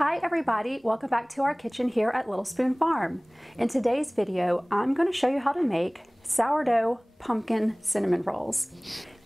Hi everybody, welcome back to our kitchen here at Little Spoon Farm. In today's video, I'm going to show you how to make sourdough pumpkin cinnamon rolls.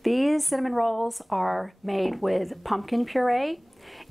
These cinnamon rolls are made with pumpkin puree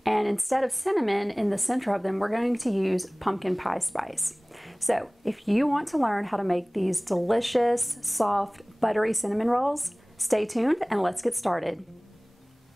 and instead of cinnamon in the center of them, we're going to use pumpkin pie spice. So if you want to learn how to make these delicious, soft, buttery cinnamon rolls, stay tuned and let's get started.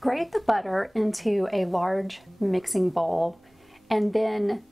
Grate the butter into a large mixing bowl and then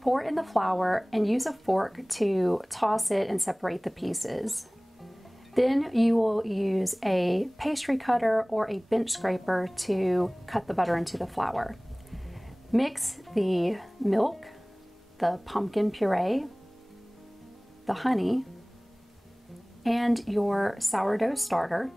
pour in the flour and use a fork to toss it and separate the pieces. Then you will use a pastry cutter or a bench scraper to cut the butter into the flour. Mix the milk, the pumpkin puree, the honey, and your sourdough starter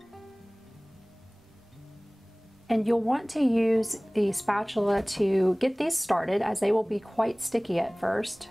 and you'll want to use the spatula to get these started as they will be quite sticky at first.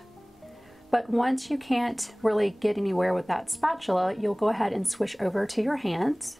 But once you can't really get anywhere with that spatula, you'll go ahead and switch over to your hands.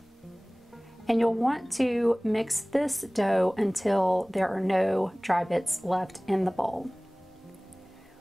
And you'll want to mix this dough until there are no dry bits left in the bowl.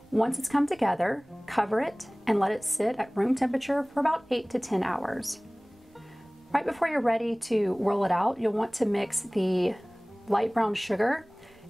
Once it's come together, cover it and let it sit at room temperature for about 8 to 10 hours. Right before you're ready to roll it out, you'll want to mix the light brown sugar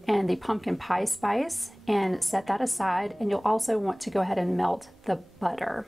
and the pumpkin pie spice and set that aside. And you'll also want to go ahead and melt the butter.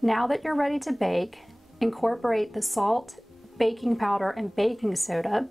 Now that you're ready to bake, incorporate the salt, baking powder, and baking soda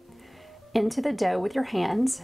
into the dough with your hands.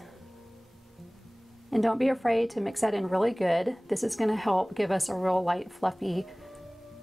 And don't be afraid to mix that in really good. This is gonna help give us a real light, fluffy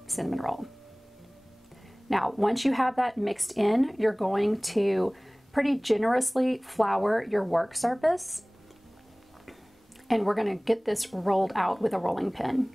cinnamon roll. Now, once you have that mixed in, you're going to pretty generously flour your work surface. And we're gonna get this rolled out with a rolling pin.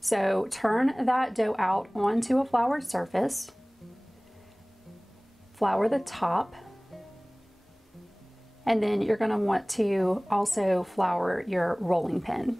So turn that dough out onto a floured surface. Flour the top. And then you're gonna want to also flour your rolling pin.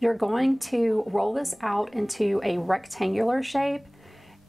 You're going to roll this out into a rectangular shape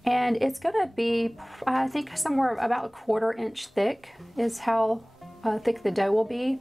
and it's going to be, I think, somewhere about a quarter inch thick is how uh, thick the dough will be.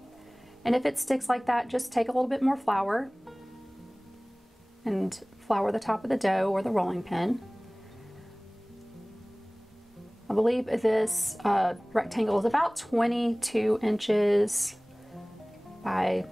And if it sticks like that, just take a little bit more flour and flour the top of the dough or the rolling pin. I believe this uh, rectangle is about 22 inches by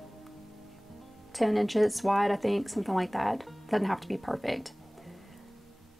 10 inches wide, I think, something like that. Doesn't have to be perfect.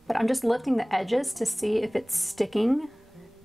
But I'm just lifting the edges to see if it's sticking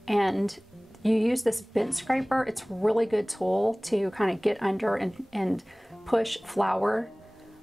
and you use this bench scraper. It's a really good tool to kind of get under and, and push flour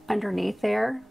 underneath there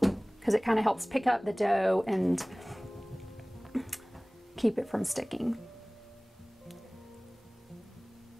because it kind of helps pick up the dough and keep it from sticking.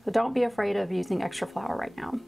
So don't be afraid of using extra flour right now.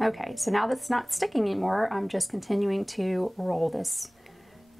Okay, so now that's not sticking anymore, I'm just continuing to roll this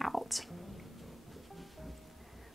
out.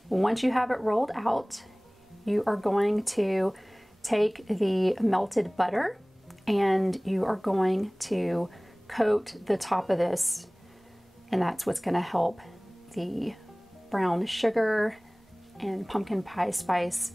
Once you have it rolled out, you are going to take the melted butter and you are going to coat the top of this and that's what's going to help the brown sugar and pumpkin pie spice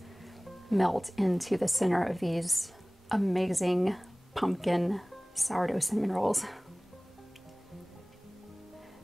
melt into the center of these amazing pumpkin sourdough cinnamon rolls.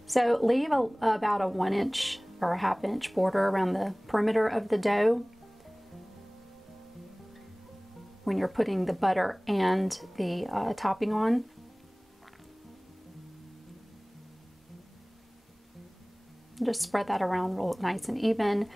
So leave a, about a one inch or a half inch border around the perimeter of the dough when you're putting the butter and the uh, topping on. Just spread that around real nice and even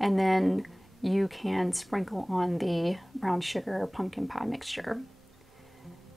and then you can sprinkle on the brown sugar pumpkin pie mixture.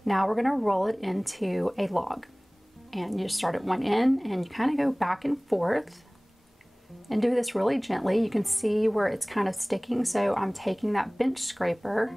Now we're gonna roll it into a log. And you start at one end and you kind of go back and forth and do this really gently. You can see where it's kind of sticking. So I'm taking that bench scraper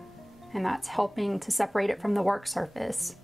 and that's helping to separate it from the work surface.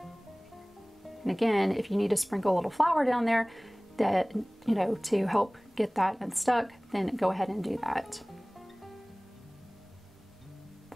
And again, if you need to sprinkle a little flour down there that, you know, to help get that unstuck, then go ahead and do that.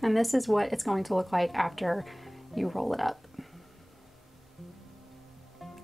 And this is what it's going to look like after you roll it up.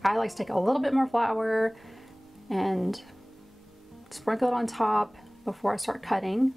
I like to take a little bit more flour and sprinkle it on top before I start cutting.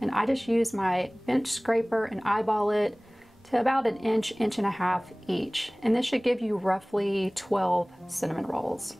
And I just use my bench scraper and eyeball it to about an inch, inch and a half each. And this should give you roughly 12 cinnamon rolls.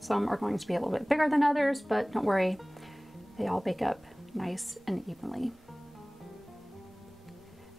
Some are going to be a little bit bigger than others, but don't worry, they all bake up nice and evenly.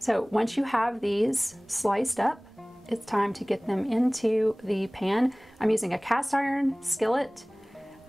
So once you have these sliced up, it's time to get them into the pan. I'm using a cast iron skillet.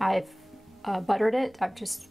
I've uh, buttered it. I've just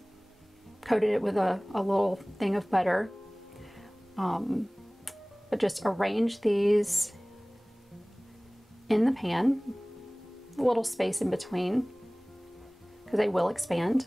coated it with a, a little thing of butter. Um, but just arrange these in the pan, a little space in between because they will expand.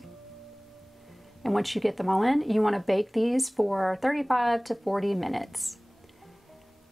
And once you get them all in, you want to bake these for 35 to 40 minutes.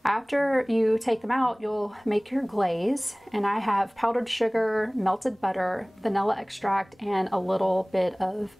After you take them out, you'll make your glaze. And I have powdered sugar, melted butter, vanilla extract, and a little bit of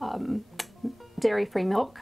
um, dairy-free milk.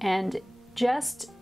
And just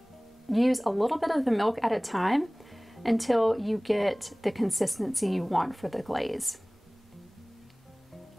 use a little bit of the milk at a time until you get the consistency you want for the glaze.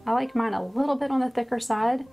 I like mine a little bit on the thicker side,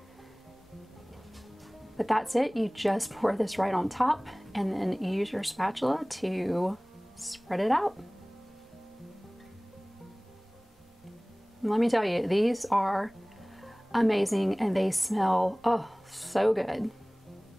but that's it. You just pour this right on top and then use your spatula to spread it out. And let me tell you, these are amazing and they smell, oh, so good.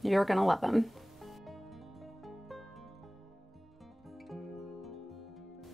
You're gonna love them.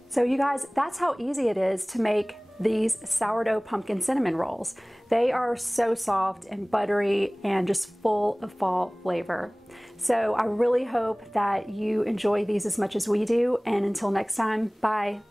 So you guys, that's how easy it is to make these sourdough pumpkin cinnamon rolls. They are so soft and buttery and just full of fall flavor. So I really hope that you enjoy these as much as we do. And until next time, bye.